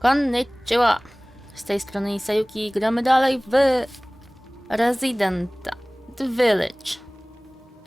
Konnichiwa! Z tej strony Isayuki gramy dalej w Residenta The Village.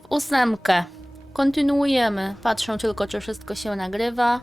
W ósemkę. Kontynuujemy. Patrzę tylko, czy wszystko się nagrywa.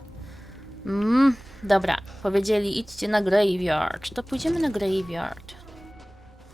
Mm, dobra, powiedzieli idźcie na graveyard. To pójdziemy na graveyard.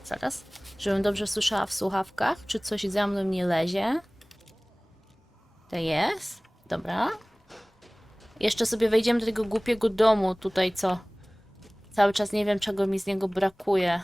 Zaraz, żebym dobrze słyszała w słuchawkach, czy coś za mną nie lezie. To jest. Dobra. Jeszcze sobie wejdziemy do tego głupiego domu tutaj, co cały czas nie wiem, czego mi z niego brakuje.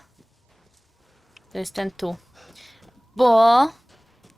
To jest ten tu. Bo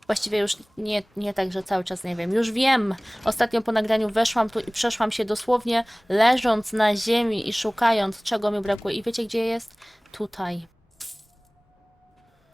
właściwie już nie, nie tak, że cały czas nie wiem. Już wiem. Ostatnio po nagraniu weszłam tu i przeszłam się dosłownie leżąc na ziemi i szukając, czego mi brakuje. I wiecie, gdzie jest? Tutaj.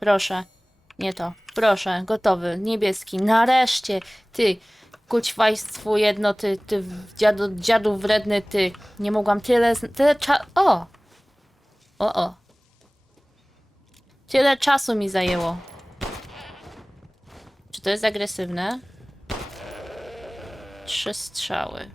Proszę. Nie to. Proszę. Gotowy. Niebieski. Nareszcie. Ty. Kućwajstwu jedno, ty, ty, dziadu, dziadu wredny, ty. Nie mogłam tyle, tyle cza... O! O, o. Tyle czasu mi zajęło. Czy to jest agresywne? Trzy strzały.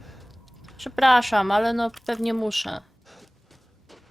Przepraszam, ale no pewnie muszę.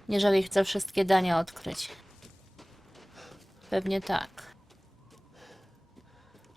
Jeżeli chcę wszystkie dania odkryć. Pewnie tak.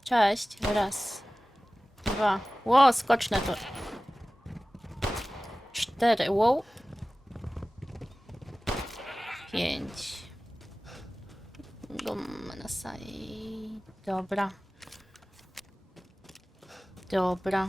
Cześć. Raz. Dwa. Ło, skoczne to. Cztery. Wow. Pięć. Gum na sali. Dobra. Dobra.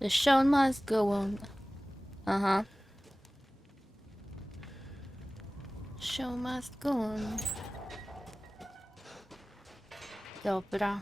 The show must go on. Aha. Show must go on. Dobra.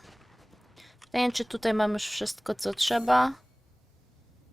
Nie wiem, czy tutaj mam już wszystko, co trzeba.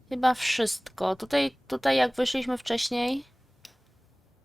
Chyba wszystko. Tutaj, tutaj jak wyszliśmy wcześniej,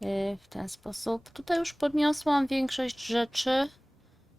yy, w ten sposób. Tutaj już podniosłam większość rzeczy.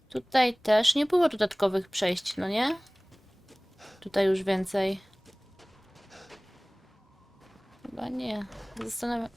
Tutaj też nie było dodatkowych przejść, no nie? Tutaj już więcej. Chyba nie. Zastanawiam.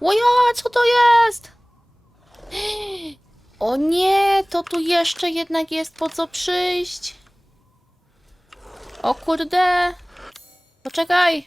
Łoja, co to jest? O nie, to tu jeszcze jednak jest po co przyjść. O kurde. Poczekaj.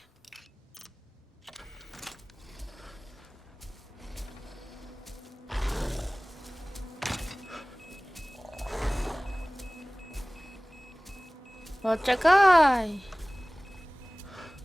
Poczekaj.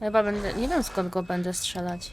Chyba będę. Nie wiem skąd go będę strzelać.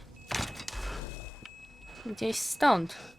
Gdzieś stąd.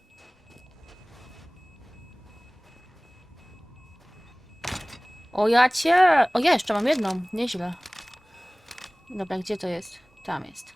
O ja cię! O ja jeszcze mam jedną, nieźle. Dobra, gdzie to jest? Tam jest.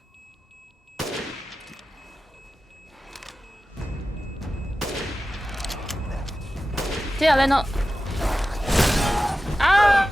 Ty, ale no... A!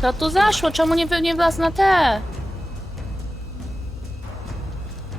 Co tu zaszło? Czemu nie, nie wlazł na te?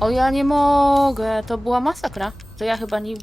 O ja nie mogę, to była masakra. To ja chyba nie...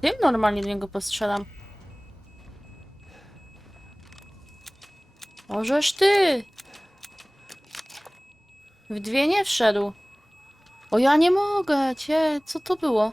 Tym normalnie do niego postrzelam. Możesz ty! W dwie nie wszedł. O ja nie mogę, cie, co to było?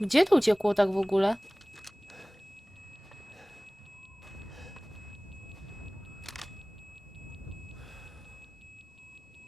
Gdzie to uciekło tak w ogóle?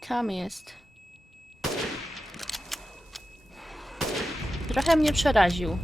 Tam jest. Trochę mnie przeraził.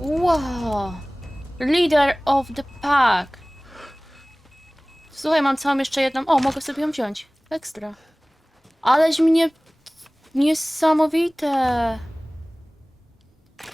Wow! Leader of the pack! Słuchaj, mam całą jeszcze jedną. O, mogę sobie ją wziąć. Ekstra. Aleś mnie... Niesamowite!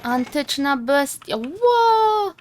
Antyczna bestia. Wow!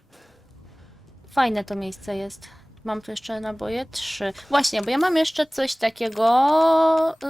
Fajne to miejsce jest. Mam tu jeszcze naboje? Trzy. Właśnie, bo ja mam jeszcze coś takiego...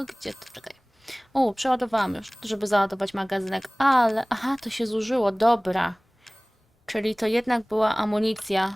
Gdzie to? Czekaj. O, przeładowałam już, żeby załadować magazynek. Ale... Aha, to się zużyło. Dobra. Czyli to jednak była amunicja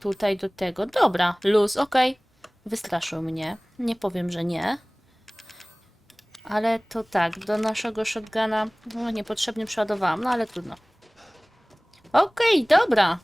tutaj do tego. Dobra, luz, okej. Wystraszył mnie. Nie powiem, że nie. Ale to tak, do naszego shotguna no, niepotrzebnie przeładowałam, no ale trudno. Okej, dobra.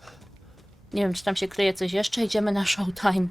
Nie wiem, czy tam się kryje coś jeszcze. Idziemy na showtime.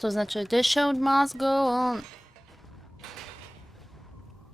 To znaczy, the show must go on.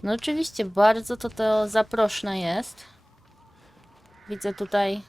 No oczywiście, bardzo to to zaproszne jest. Widzę tutaj...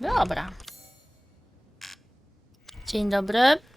Dobra. Dzień dobry.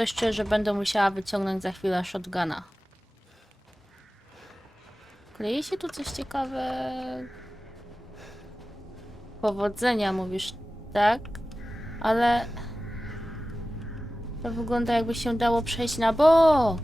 Coś czuję, że będę musiała wyciągnąć za chwilę shotguna. Kryje się tu coś ciekawe. Powodzenia mówisz, tak? Ale to wygląda jakby się dało przejść na bok.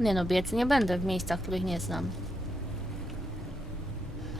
Nie no, biec nie będę w miejscach, których nie znam.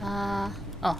A, o.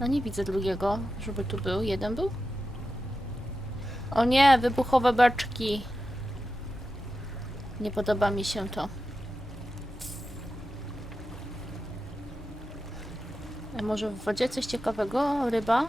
No nie widzę drugiego, żeby tu był. Jeden był? O nie, wybuchowe beczki. Nie podoba mi się to. A może w wodzie coś ciekawego? Ryba?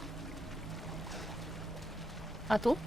A tu?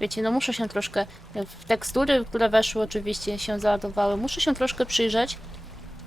Wiecie, no muszę się troszkę... W tekstury, które weszły oczywiście się załadowały, muszę się troszkę przyjrzeć,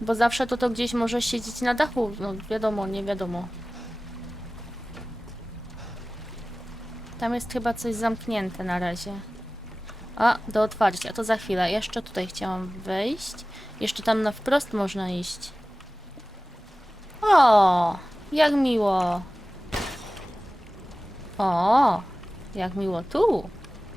bo zawsze to to gdzieś może siedzieć na dachu. No wiadomo, nie wiadomo. Tam jest chyba coś zamknięte na razie. A, do otwarcia, to za chwilę. Jeszcze tutaj chciałam wejść. Jeszcze tam na wprost można iść. O, jak miło. O, jak miło tu.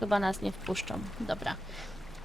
Chyba nas nie wpuszczą. Dobra.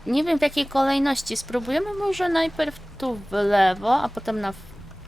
Nie wiem w jakiej kolejności. Spróbujemy może najpierw tu w lewo, a potem na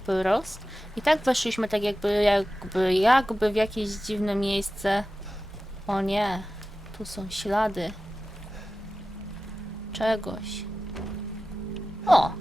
wprost. I tak weszliśmy tak jakby, jakby, jakby w jakieś dziwne miejsce. O nie, tu są ślady. Czegoś. O!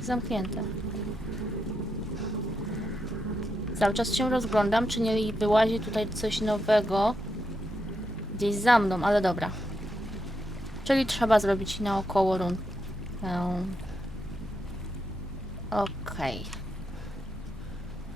Zamknięte. Cały czas się rozglądam, czy nie wyłazi tutaj coś nowego gdzieś za mną, ale dobra. Czyli trzeba zrobić naokoło rund. Okej.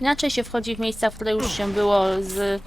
Inaczej się wchodzi w miejsca, w które już się było z,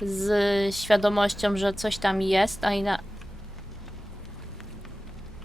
z świadomością, że coś tam jest, a ina...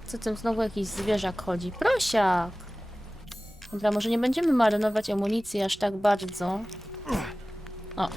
Co tym znowu jakiś zwierzak chodzi? Prosiak! Dobra, może nie będziemy marynować amunicji aż tak bardzo. O.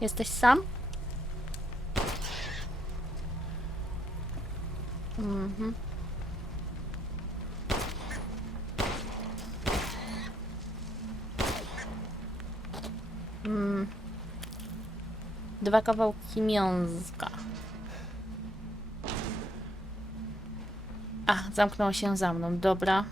Jesteś sam? Mhm. Mm. Dwa kawałki mięska. A, zamknął się za mną, dobra.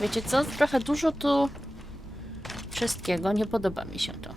Wiecie co? Trochę dużo tu wszystkiego. Nie podoba mi się to.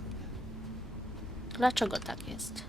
Dlaczego tak jest?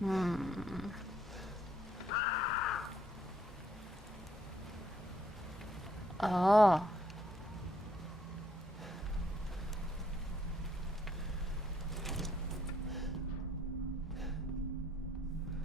Hmm. O.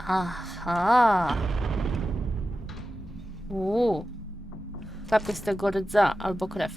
Aha. Uuu. Kapie z tego rdza albo krew.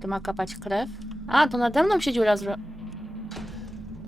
To ma kapać krew? A, to nade mną się dziura.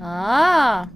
A.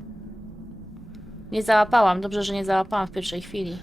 Nie załapałam. Dobrze, że nie załapałam w pierwszej chwili.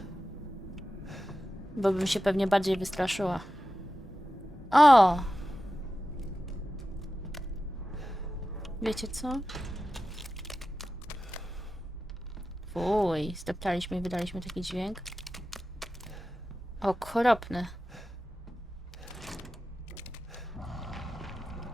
Bo bym się pewnie bardziej wystraszyła. O! Wiecie co? Fuj, zdeptaliśmy i wydaliśmy taki dźwięk. Okropny.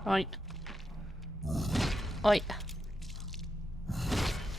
Oj. Oj.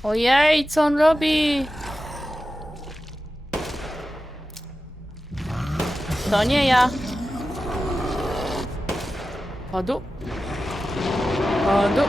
Ojej, co on robi? To nie ja. Chodu. Chodu.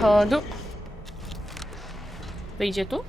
Chodu. Wyjdzie tu?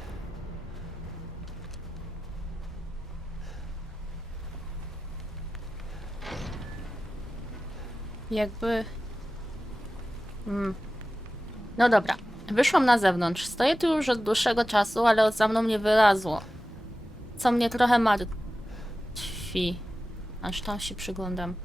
Jakby... Mm. No dobra. Wyszłam na zewnątrz. Stoję tu już od dłuższego czasu, ale za mną nie wylazło. Co mnie trochę martwi. Aż tam się przyglądam.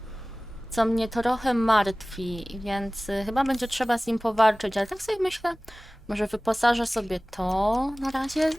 Co mnie trochę martwi, więc y, chyba będzie trzeba z nim powalczyć, ale tak sobie myślę, może wyposażę sobie to na razie.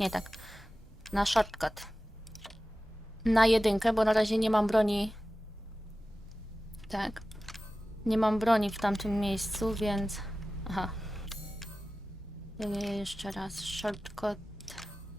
Nie tak. Na shortcut. Na jedynkę, bo na razie nie mam broni. Tak. Nie mam broni w tamtym miejscu, więc. Aha. Jeszcze raz. Shortcut.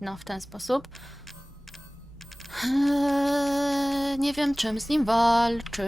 No, w ten sposób. Eee, nie wiem, czym z nim walczyć.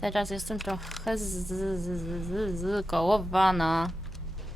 Teraz jestem trochę z, z, z, z, z, kołowana.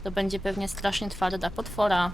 To będzie pewnie strasznie twarda potwora.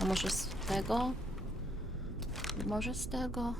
A może z tego? Może z tego?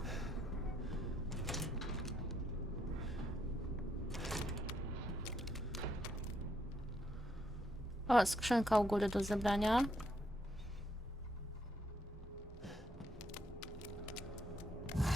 O, skrzynka u góry do zebrania.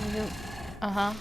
Nie wiem. Aha.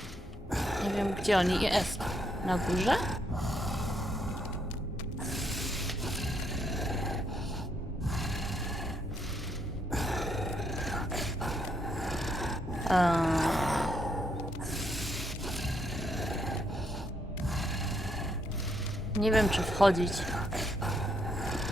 Nie wiem, gdzie on jest. Na górze? Eee. Nie wiem, czy wchodzić.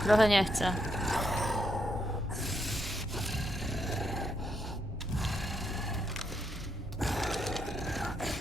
Trochę nie chcę.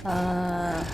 Eee.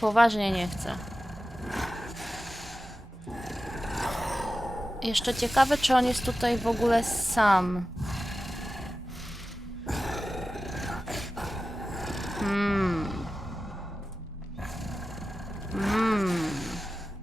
Poważnie nie chcę. Jeszcze ciekawe, czy on jest tutaj w ogóle sam. Hmm.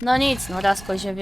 No nic, no raz kozie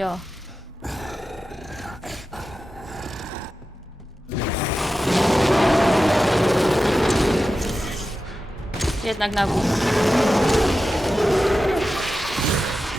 Jednak na górę.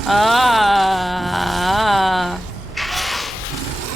A.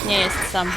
Nie jest sam.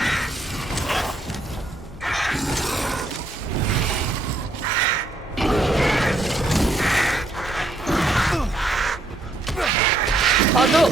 Chodu!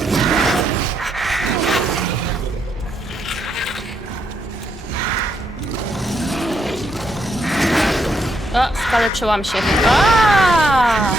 O, skaleczyłam się. A!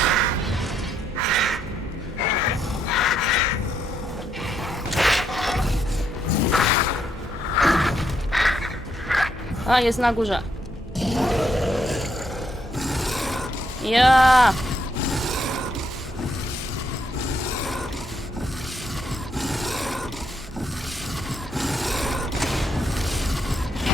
A, jest na górze. Ja!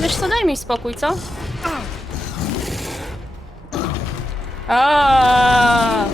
Wiesz co, daj mi spokój, co? A.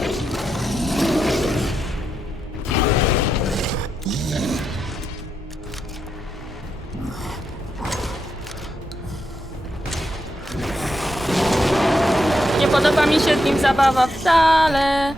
Nie podoba mi się z nim zabawa wcale.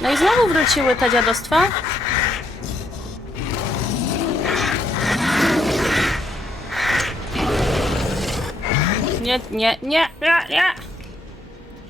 No i znowu wróciły te dziadostwa. Nie, nie, nie, nie, nie.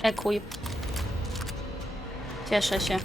Equip. Cieszę się.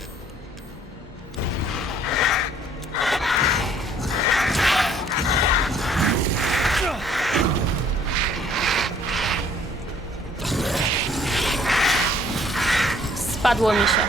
Spadło mi się.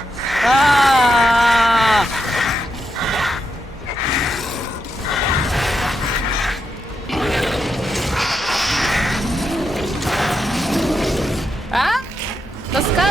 Aaaa!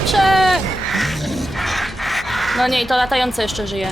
Skacze! No nie, i to latające jeszcze żyje.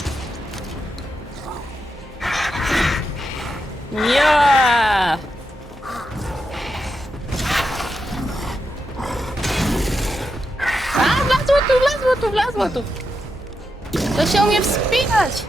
Nie! A, wlazło tu, wlazło tu, wlazło tu. To się umie wspinać.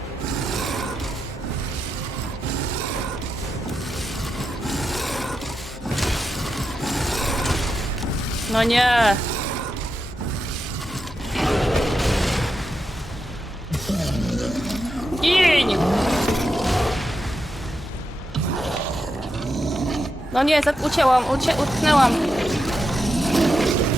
No nie. Gin! No nie, ucięłam, ucie, utknęłam.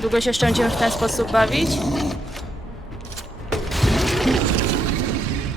Długo się jeszcze będziemy w ten sposób bawić?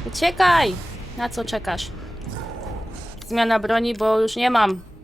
Uciekaj! Na co czekasz? Zmiana broni, bo już nie mam.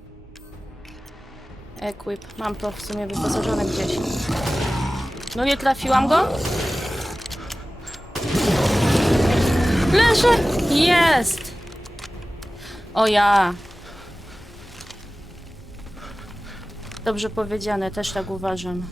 Equip. Mam to w sumie wyposażone gdzieś. No nie trafiłam go? Leży! Jest! O ja! Dobrze powiedziane, też tak uważam.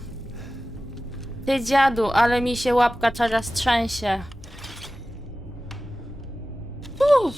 Ty dziadu, ale mi się łapka teraz trzęsie. Uff.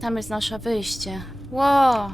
Tam jest nasze wyjście. Wow.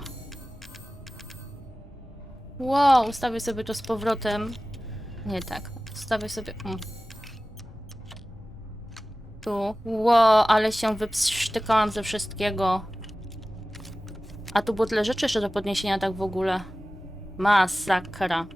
Wow, ustawię sobie to z powrotem. Nie tak. Ustawię sobie... Mm. Tu. Wow, ale się wypsztykałam ze wszystkiego. A tu było tyle rzeczy jeszcze do podniesienia tak w ogóle. Masakra.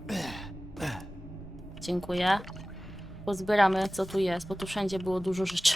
Dziękuję. Pozbieramy, co tu jest, bo tu wszędzie było dużo rzeczy.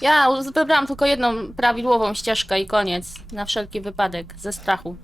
Ja, wybrałam tylko jedną prawidłową ścieżkę i koniec. Na wszelki wypadek, ze strachu.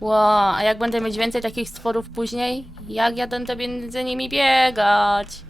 Ło, a jak będę mieć więcej takich stworów później? Jak ja będę między nimi biegać?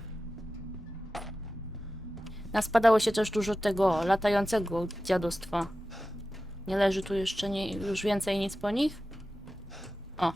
Naspadało się też dużo tego latającego dziadostwa. Nie leży tu jeszcze nie, już więcej nic po nich? O.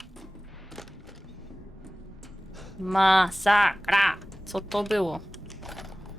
Masakra! Co to było?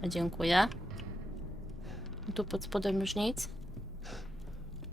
Dziękuję. Tu pod spodem już nic.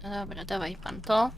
Dobra, dawaj pan to.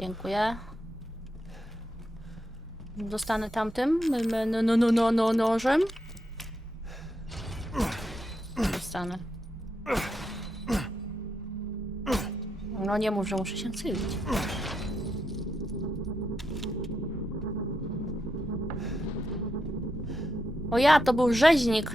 Dziękuję. Dostanę tamtym no, no, no, no, no, no, nożem. Dostanę. No nie mów, że muszę się cylić. O ja, to był rzeźnik.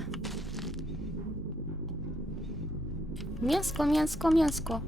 Mięsko, mięsko, mięsko.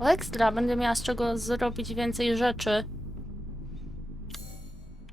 O ekstra, będę miała z czego zrobić więcej rzeczy.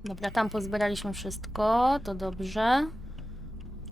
Dobra, tam pozbieraliśmy wszystko, to dobrze.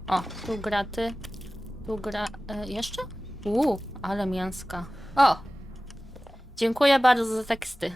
O, tu graty. Tu gra... E, jeszcze? Uuu, ale mięska. O! Dziękuję bardzo za teksty.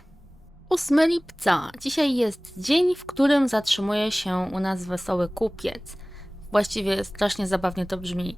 8 lipca. Dzisiaj jest dzień, w którym zatrzymuje się u nas wesoły kupiec. Właściwie strasznie zabawnie to brzmi.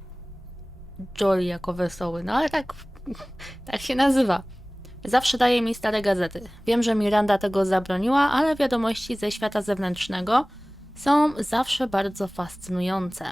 Jolly jako wesoły, no ale tak, tak się nazywa. Zawsze daje mi stare gazety. Wiem, że Miranda tego zabroniła, ale wiadomości ze świata zewnętrznego są zawsze bardzo fascynujące.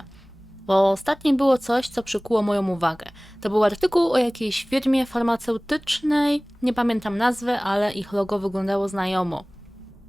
Bo ostatnim było coś, co przykuło moją uwagę. To był artykuł o jakiejś firmie farmaceutycznej, nie pamiętam nazwy, ale ich logo wyglądało znajomo.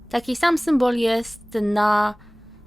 Taki sam symbol jest na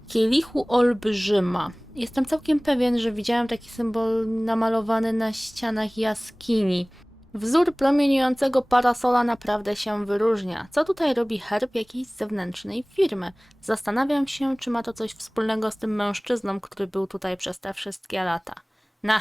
kielichu olbrzyma. Jestem całkiem pewien, że widziałem taki symbol namalowany na ścianach jaskini. Wzór promieniującego parasola naprawdę się wyróżnia. Co tutaj robi herb jakiejś zewnętrznej firmy? Zastanawiam się, czy ma to coś wspólnego z tym mężczyzną, który był tutaj przez te wszystkie lata. Na,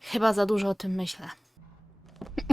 chyba za dużo o tym myślę.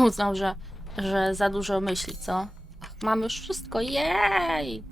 Uznał, że, że za dużo myśli, co? Ach, mam już wszystko, jej!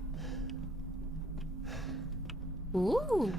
Uuu.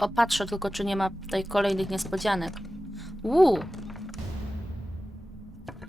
O, patrzę tylko, czy nie ma tutaj kolejnych niespodzianek. Uuu.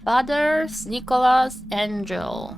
Fathers, Nicholas, Angel.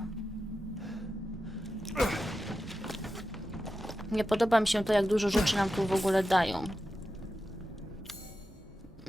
Nie podoba mi się to, jak dużo rzeczy nam tu w ogóle dają.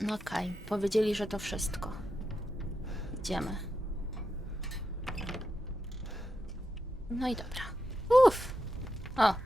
No okej, powiedzieli, że to wszystko. Idziemy. No i dobra. Uff. O.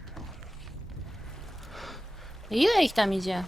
Ile ich tam idzie?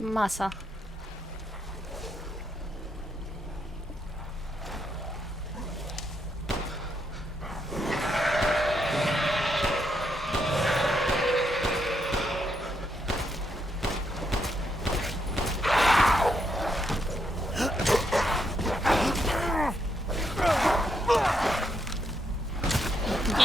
Masa.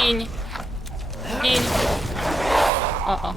Gin. Gin. O, o.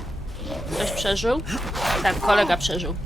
Ktoś przeżył? Tak, kolega przeżył.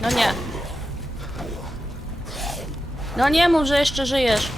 No nie. No nie mów, że jeszcze żyjesz.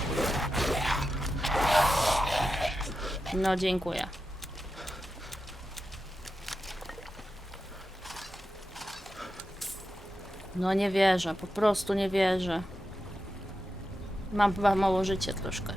No dziękuję. No nie wierzę, po prostu nie wierzę. Mam chyba mało życia troszkę.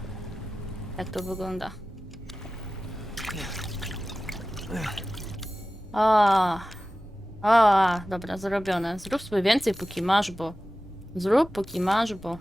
Jak to wygląda? A, a, dobra, zrobione. Zrób sobie więcej, póki masz, bo. Zrób, póki masz, bo.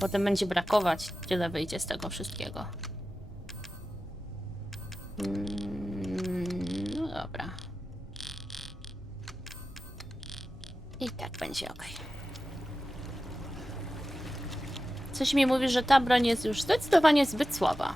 Potem będzie brakować. Tyle wyjdzie z tego wszystkiego. Mm, no dobra. I tak będzie ok. Coś mi mówi, że ta broń jest już zdecydowanie zbyt słaba.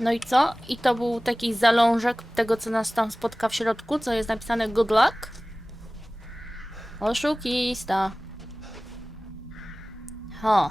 No i co? I to był taki zalążek tego, co nas tam spotka w środku, co jest napisane good luck? Oszukista. Ho.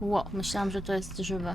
Ło, myślałam, że to jest żywe.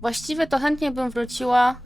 Właściwie to chętnie bym wróciła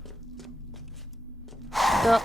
do...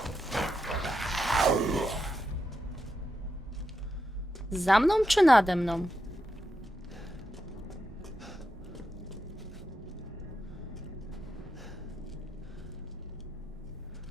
Za mną czy nade mną?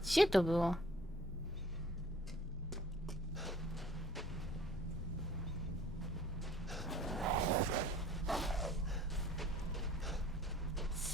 Gdzie to było?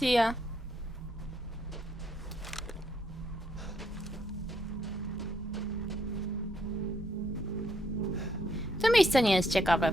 To miejsce nie jest ciekawe.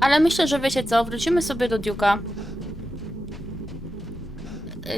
Ale myślę, że wiecie co, wrócimy sobie do Duke'a.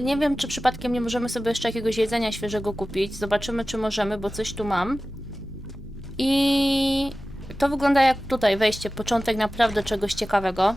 Nie wiem, czy przypadkiem nie możemy sobie jeszcze jakiegoś jedzenia świeżego kupić. Zobaczymy, czy możemy, bo coś tu mam. I to wygląda jak tutaj wejście, początek naprawdę czegoś ciekawego.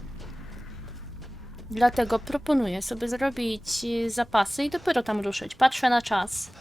Dlatego proponuję sobie zrobić zapasy i dopiero tam ruszyć. Patrzę na czas.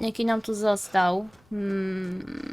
Jaki nam tu został. Hmm.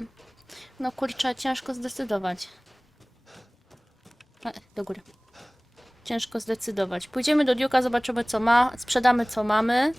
No kurczę, ciężko zdecydować. E, do góry. Ciężko zdecydować. Pójdziemy do Duke'a, zobaczymy co ma, sprzedamy co mamy.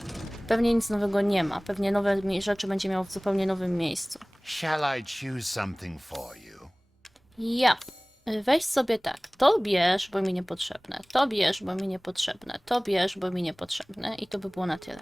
Pewnie nic nowego nie ma. Pewnie nowe mi- rzeczy będzie miał w zupełnie nowym miejscu. Shall I choose something for you? Ja. Weź sobie tak. To bierz, bo mi niepotrzebne. To bierz, bo mi niepotrzebne. To bierz, bo mi niepotrzebne. I to by było na tyle.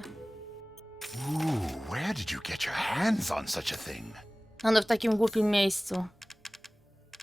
Ooh, where did you get your hands on such a thing? Ono w takim głupim miejscu.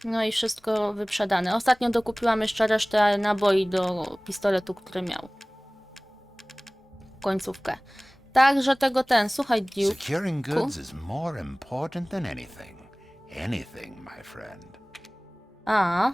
No i wszystko wyprzedane. Ostatnio dokupiłam jeszcze resztę naboi do pistoletu, który miał. Końcówkę. Także tego ten. Słuchaj, Duke. Securing goods is more important than anything. Anything, my friend. A.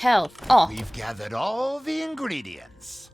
Health. O! We've gathered all the ingredients.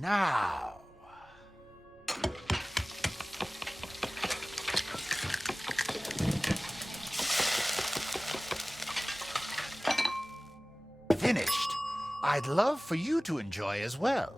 Now, I'd love for you to enjoy as well.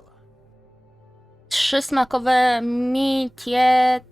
Trzy smakowe mitietei.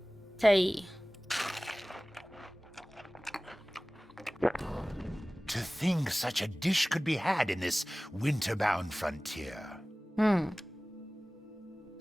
To think such a dish could be had in this winter-bound frontier. Hmm.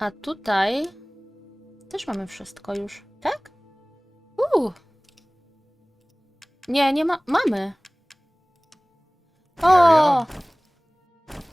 A tutaj też mamy wszystko już, tak? Uuu. Nie, nie ma. Mamy. O!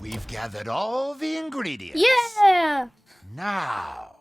We've gathered all the ingredients. Yeah! Now,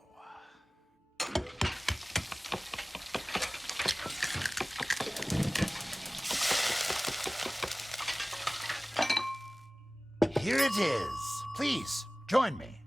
here it is. Please join me.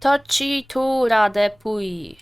To ci tu radę pój.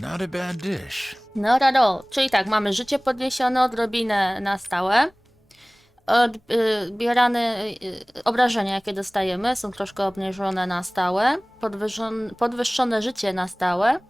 Not a bad dish. No rado. Czyli tak, mamy życie podniesione, odrobinę na stałe. Odbierane y, obrażenia, jakie dostajemy, są troszkę obniżone na stałe. Podwyższone, podwyższone życie na stałe.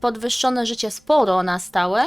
Podwyższone życie sporo na stałe.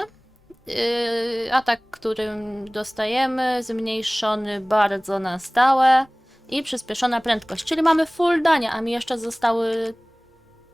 Yy, atak, którym dostajemy, zmniejszony bardzo na stałe i przyspieszona prędkość. Czyli mamy full dania, a mi jeszcze zostały.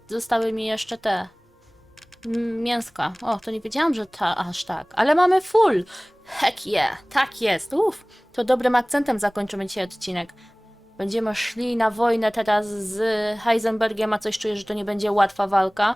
Zostały mi jeszcze te mięska. O, to nie wiedziałam, że ta, aż tak. Ale mamy full. Heck yeah, tak jest. Uff, to dobrym akcentem zakończymy dzisiaj odcinek. Będziemy szli na wojnę teraz z Heisenbergiem, a coś czuję, że to nie będzie łatwa walka.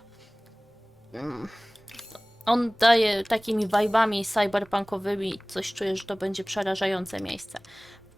On daje takimi vibami cyberpunkowymi. Coś czuję, że to będzie przerażające miejsce.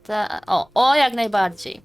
Ta, o, o, jak najbardziej.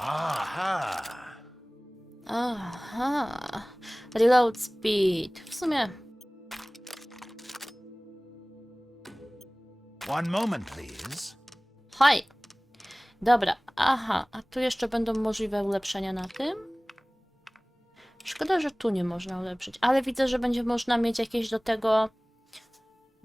Aha. Aha. Reload speed. W sumie One moment, please. Haj! Dobra, aha, a tu jeszcze będą możliwe ulepszenia na tym? Szkoda, że tu nie można ulepszyć, ale widzę, że będzie można mieć jakieś do tego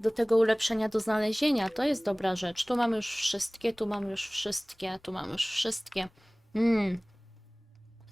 do tego ulepszenia do znalezienia. To jest dobra rzecz. Tu mamy już wszystkie, tu mamy już wszystkie, tu mamy już wszystkie. Hmm.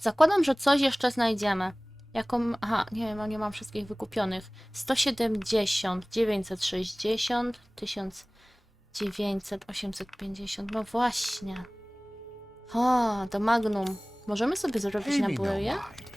Zakładam, że coś jeszcze znajdziemy. Jaką... Aha, nie wiem, nie mam wszystkich wykupionych. 170, 960, 1000... 900, 850, no właśnie. O, to Magnum. Możemy sobie zrobić Pay na me no buję? mind.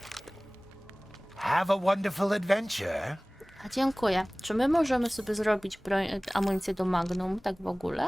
Have a wonderful adventure. A dziękuję. Czy my możemy sobie zrobić broń, amunicję do Magnum, tak w ogóle?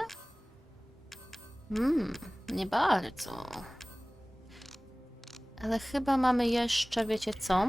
Hmm, nie bardzo. Ale chyba mamy jeszcze, wiecie co?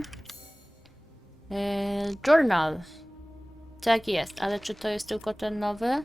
Yy, journal. Tak jest, ale czy to jest tylko ten nowy?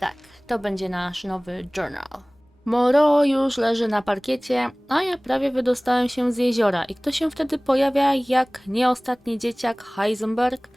Tak, to będzie nasz nowy journal. Moro już leży na parkiecie, a ja prawie wydostałem się z jeziora. I kto się wtedy pojawia, jak nie ostatni dzieciak Heisenberg?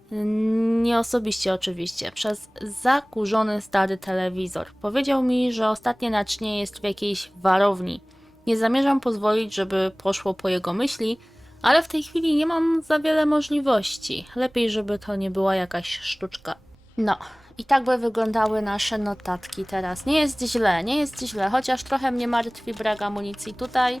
Nie osobiście oczywiście, przez zakurzony stary telewizor. Powiedział mi, że ostatnie naczynie jest w jakiejś warowni. Nie zamierzam pozwolić, żeby poszło po jego myśli, ale w tej chwili nie mam za wiele możliwości. Lepiej, żeby to nie była jakaś sztuczka. No, i tak by wyglądały nasze notatki teraz. Nie jest źle, nie jest źle, chociaż trochę mnie martwi brak amunicji tutaj.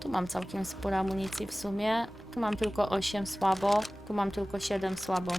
Tu mam całkiem sporo amunicji w sumie. Tu mam tylko 8 słabo, tu mam tylko 7 słabo.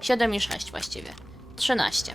7 i 6 właściwie. 13.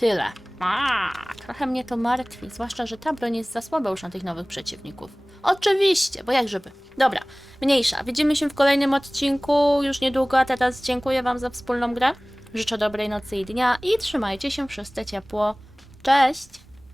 Tyle. A, trochę mnie to martwi, zwłaszcza, że ta broń jest za słaba już na tych nowych przeciwników. Oczywiście, bo jak żeby. Dobra, mniejsza. Widzimy się w kolejnym odcinku już niedługo, a teraz dziękuję Wam za wspólną grę. Życzę dobrej nocy i dnia i trzymajcie się wszyscy ciepło. Cześć!